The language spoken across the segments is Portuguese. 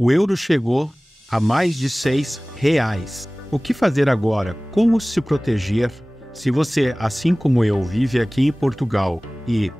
O euro chegou a mais de seis reais. O que fazer agora? Como se proteger? Se você, assim como eu, vive aqui em Portugal e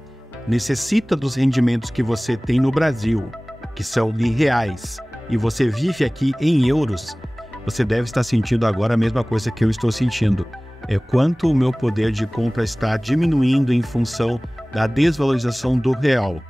necessita dos rendimentos que você tem no Brasil, que são em reais, e você vive aqui em euros, você deve estar sentindo agora a mesma coisa que eu estou sentindo. É quanto o meu poder de compra está diminuindo em função da desvalorização do real.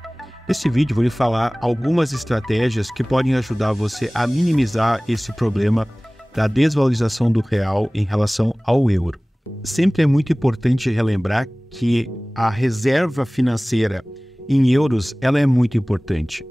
Nesse vídeo vou lhe falar algumas estratégias que podem ajudar você a minimizar esse problema da desvalorização do real em relação ao euro. Sempre é muito importante relembrar que a reserva financeira em euros ela é muito importante.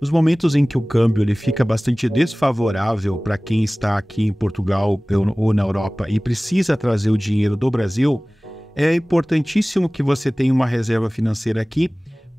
Nos momentos em que o câmbio ele fica bastante desfavorável para quem está aqui em Portugal ou na Europa e precisa trazer o dinheiro do Brasil, é importantíssimo que você tenha uma reserva financeira aqui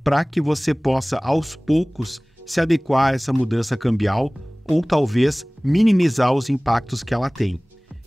para que você possa aos poucos se adequar a essa mudança cambial ou talvez minimizar os impactos que ela tem.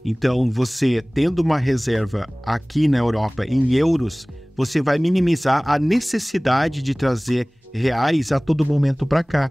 Então, você tendo uma reserva aqui na Europa em euros, você vai minimizar a necessidade de trazer reais a todo momento para cá.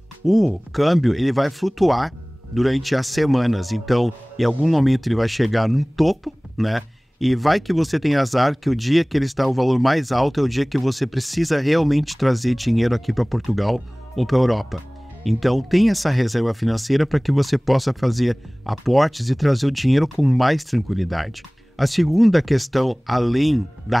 O câmbio ele vai flutuar durante as semanas, então em algum momento ele vai chegar num topo, né? E vai que você tem azar que o dia que ele está o valor mais alto é o dia que você precisa realmente trazer dinheiro aqui para Portugal ou para Europa. Então, tem essa reserva financeira para que você possa fazer aportes e trazer o dinheiro com mais tranquilidade. A segunda questão, além da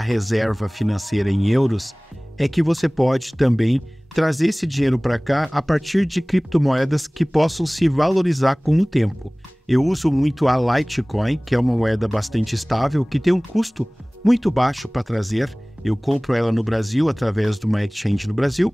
reserva financeira em euros, é que você pode também trazer esse dinheiro para cá a partir de criptomoedas que possam se valorizar com o tempo. Eu uso muito a Litecoin, que é uma moeda bastante estável, que tem um custo muito baixo para trazer. Eu compro ela no Brasil através de uma exchange no Brasil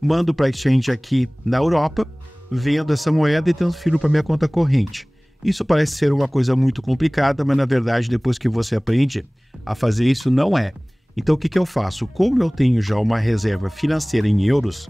mando para a exchange aqui na Europa, vendo essa moeda e transfiro para minha conta corrente. Isso parece ser uma coisa muito complicada, mas na verdade, depois que você aprende a fazer isso, não é. Então, o que, que eu faço? Como eu tenho já uma reserva financeira em euros,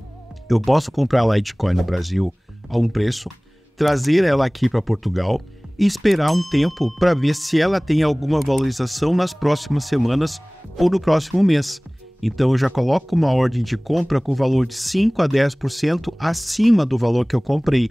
eu posso comprar Litecoin no Brasil a um preço, trazer ela aqui para Portugal e esperar um tempo para ver se ela tem alguma valorização nas próximas semanas ou no próximo mês. Então eu já coloco uma ordem de compra com valor de 5 a 10% acima do valor que eu comprei.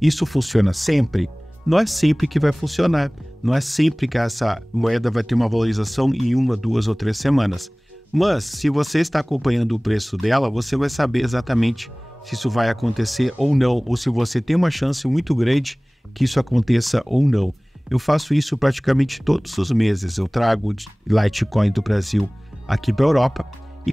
Isso funciona sempre? Não é sempre que vai funcionar. Não é sempre que essa moeda vai ter uma valorização em uma, duas ou três semanas. Mas se você está acompanhando o preço dela, você vai saber exatamente se isso vai acontecer ou não, ou se você tem uma chance muito grande que isso aconteça ou não. Eu faço isso praticamente todos os meses. Eu trago Litecoin do Brasil aqui para a Europa e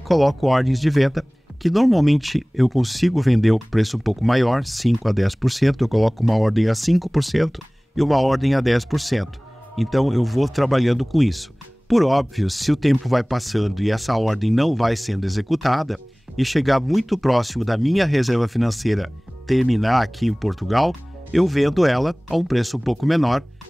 coloco ordens de venda que normalmente eu consigo vender o preço um pouco maior, 5 a 10%, eu coloco uma ordem a 5% e uma ordem a 10%. Então eu vou trabalhando com isso. Por óbvio, se o tempo vai passando e essa ordem não vai sendo executada e chegar muito próximo da minha reserva financeira terminar aqui em Portugal, eu vendo ela a um preço um pouco menor,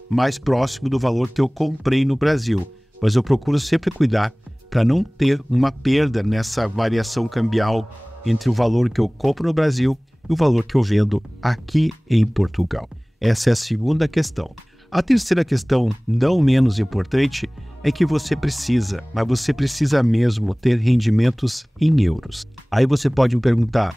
mais próximo do valor que eu comprei no Brasil. Mas eu procuro sempre cuidar para não ter uma perda nessa variação cambial entre o valor que eu compro no Brasil e o valor que eu vendo aqui em Portugal. Essa é a segunda questão. A terceira questão, não menos importante, é que você precisa, mas você precisa mesmo ter rendimentos em euros. Aí você pode me perguntar,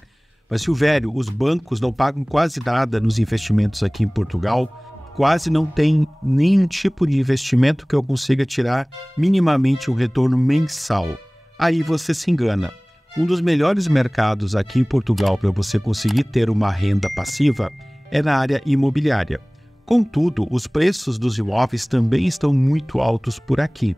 mas se o velho, os bancos não pagam quase nada nos investimentos aqui em Portugal, quase não tem nenhum tipo de investimento que eu consiga tirar minimamente um retorno mensal. Aí você se engana. Um dos melhores mercados aqui em Portugal para você conseguir ter uma renda passiva é na área imobiliária. Contudo, os preços dos imóveis também estão muito altos por aqui.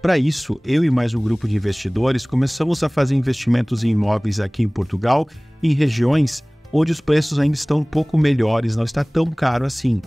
Para isso, eu e mais um grupo de investidores começamos a fazer investimentos em imóveis aqui em Portugal, em regiões onde os preços ainda estão um pouco melhores, não está tão caro assim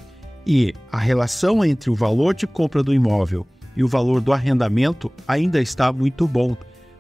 e a relação entre o valor de compra do imóvel e o valor do arrendamento ainda está muito bom.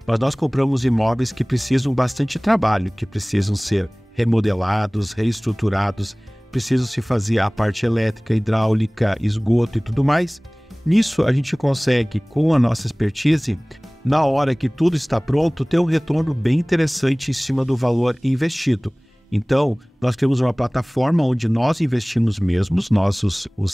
Mas nós compramos imóveis que precisam bastante trabalho, que precisam ser remodelados, reestruturados, precisam se fazer a parte elétrica, hidráulica, esgoto e tudo mais. Nisso a gente consegue, com a nossa expertise, na hora que tudo está pronto, ter um retorno bem interessante em cima do valor investido. Então, nós temos uma plataforma onde nós investimos mesmos, nossos os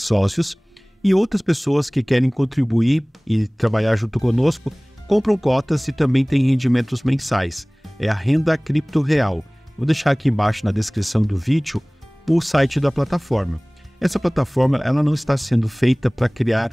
sócios, e outras pessoas que querem contribuir e trabalhar junto conosco compram cotas e também têm rendimentos mensais. É a renda cripto real. Vou deixar aqui embaixo na descrição do vídeo o site da plataforma. Essa plataforma ela não está sendo feita para criar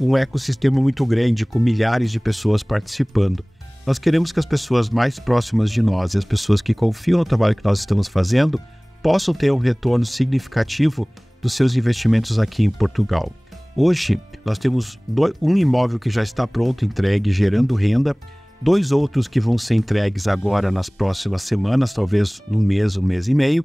um ecossistema muito grande com milhares de pessoas participando. Nós queremos que as pessoas mais próximas de nós e as pessoas que confiam no trabalho que nós estamos fazendo possam ter um retorno significativo dos seus investimentos aqui em Portugal. Hoje, nós temos dois, um imóvel que já está pronto, entregue, gerando renda, dois outros que vão ser entregues agora nas próximas semanas, talvez no mês, um mês e meio,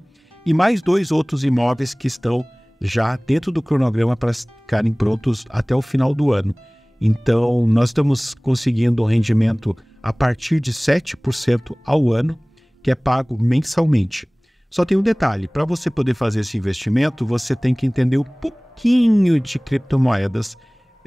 e mais dois outros imóveis que estão já dentro do cronograma para ficarem prontos até o final do ano. Então, nós estamos conseguindo um rendimento a partir de 7% ao ano, que é pago mensalmente. Só tem um detalhe: para você poder fazer esse investimento, você tem que entender um pouquinho de criptomoedas.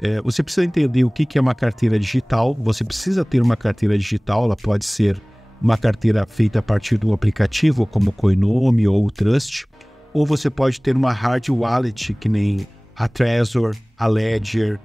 É, você precisa entender o que é uma carteira digital. Você precisa ter uma carteira digital, ela pode ser uma carteira feita a partir um aplicativo como o Coinome ou o Trust, ou você pode ter uma hard wallet que nem a Trezor, a Ledger,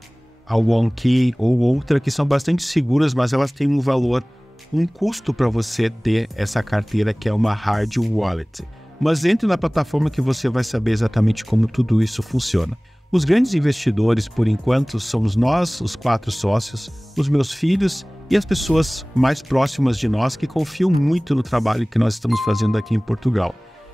a OneKey ou outra que são bastante seguras, mas elas têm um valor um custo para você ter essa carteira que é uma hard wallet. Mas entre na plataforma que você vai saber exatamente como tudo isso funciona. Os grandes investidores, por enquanto, somos nós, os quatro sócios, os meus filhos e as pessoas mais próximas de nós que confiam muito no trabalho que nós estamos fazendo aqui em Portugal.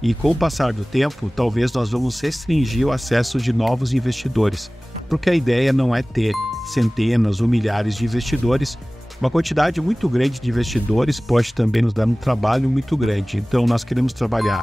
E com o passar do tempo, talvez nós vamos restringir o acesso de novos investidores, porque a ideia não é ter centenas ou milhares de investidores, uma quantidade muito grande de investidores pode também nos dar um trabalho muito grande. Então, nós queremos trabalhar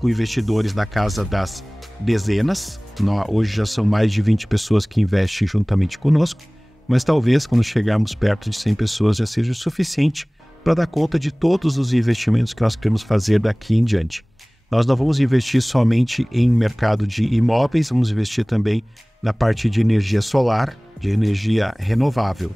com investidores na casa das dezenas. hoje já são mais de 20 pessoas que investem juntamente conosco, mas talvez quando chegarmos perto de 100 pessoas já seja o suficiente para dar conta de todos os investimentos que nós queremos fazer daqui em diante. Nós não vamos investir somente em mercado de imóveis, vamos investir também na parte de energia solar, de energia renovável.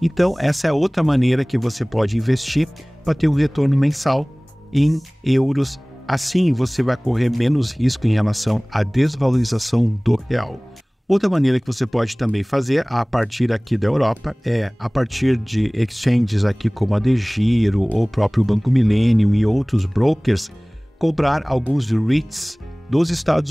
Então, essa é outra maneira que você pode investir para ter um retorno mensal em euros. Assim, você vai correr menos risco em relação à desvalorização do real. Outra maneira que você pode também fazer a partir aqui da Europa é a partir de exchanges aqui como a DeGiro ou o próprio Banco Millennium e outros brokers comprar alguns REITs dos Estados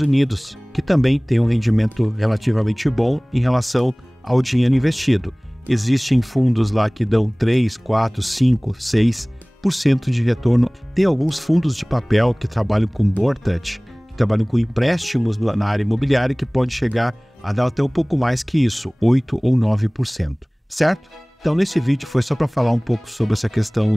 Unidos, que também tem um rendimento relativamente bom em relação ao dinheiro investido. Existem fundos lá que dão 3, 4, 5, 6% de retorno. Tem alguns fundos de papel que trabalham com mortgage, que trabalham com empréstimos na área imobiliária, que pode chegar a dar até um pouco mais que isso, 8 ou 9%. Certo? Então, nesse vídeo foi só para falar um pouco sobre essa questão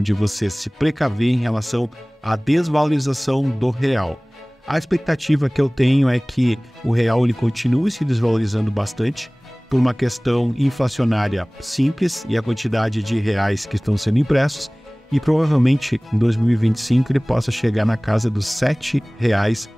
de você se precaver em relação à desvalorização do real. A expectativa que eu tenho é que o real ele continue se desvalorizando bastante, por uma questão inflacionária simples e a quantidade de reais que estão sendo impressos, e provavelmente em 2025 ele possa chegar na casa dos R$ reais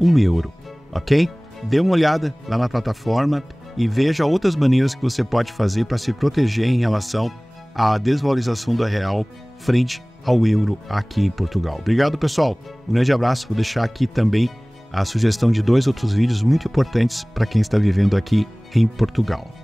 um euro, ok? Dê uma olhada lá na plataforma e veja outras maneiras que você pode fazer para se proteger em relação à desvalorização do real frente ao euro aqui em Portugal. Obrigado, pessoal. Um grande abraço. Vou deixar aqui também a sugestão de dois outros vídeos muito importantes para quem está vivendo aqui em Portugal.